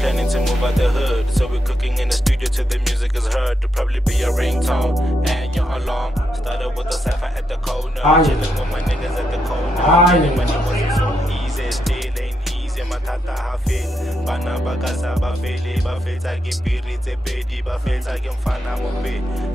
planning to move out the hood. So we're cooking in the studio till the music is heard. To probably be a ringtone and your alarm. Started with a cipher at the corner. Aye. Chilling with my niggas at the corner. Aye. Getting money wasn't so easy. Still ain't easy. Matata hafe. Bana bagasa bafele. Bafeta ke piri tse pedi. Bafeta ke mfana mo.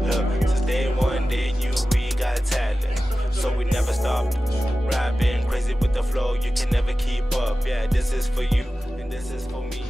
Look, since day one they knew we got talent. So we never stopped. Rapping crazy with the flow. You can never keep up. Yeah, this is for you and this is for me.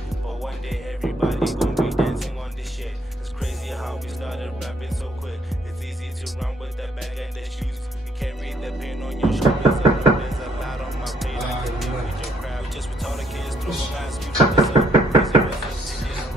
One day everybody gonna be dancing on this shit. It's crazy how we started rapping so quick. It's easy to run with the bag and the shoes. You carry the pain on your shoulders. I there's a lot on my plate. I can deal with your crowd. Just retarded kids through the last few minutes up. Crazy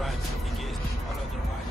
right. He gets right.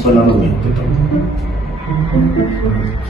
solamente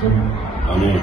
Amen. Amén.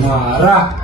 Mara,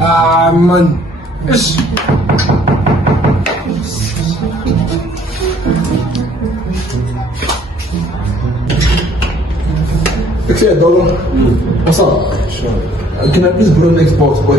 amen. Ish. I don't. What's up? Sure. Uh, can I please borrow an Xbox, boy?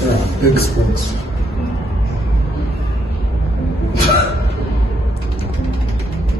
Yeah, Xbox.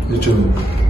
Which one?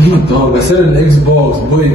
Dog, I said an Xbox, boy.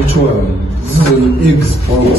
Which one? This is an Xbox.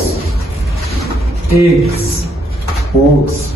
Xbox.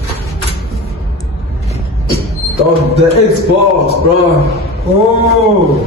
Dog, the Xbox, bro. Oh.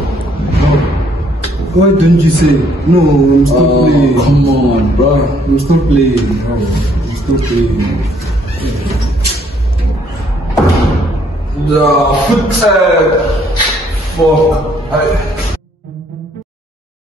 Why don't you say no? I'm still Oh, playing. come on, bro. I'm still playing. bro. I'm still playing. The foot. Uh, fuck uh, out.